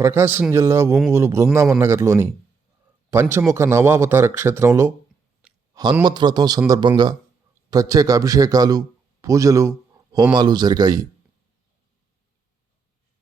ప్రకాశం జిల్లా ఒంగోలు బృందావన్ నగర్లోని పంచముఖ నవావతార క్షేత్రంలో హనుమత్ వ్రతం సందర్భంగా ప్రత్యేక అభిషేకాలు పూజలు హోమాలు జరిగాయి.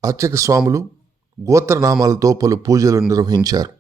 అర్చక స్వాములు గోత్రనామాలతో పలు పూజలు నిర్వహించారు.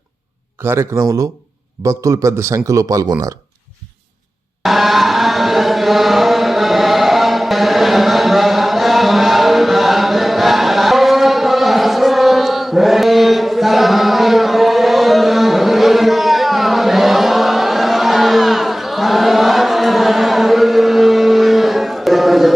కార్యక్రమంలో భక్తులు పెద్ద సంఖ్యలో పాల్గొన్నారు.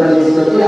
తీసుకొచ్చి ఆ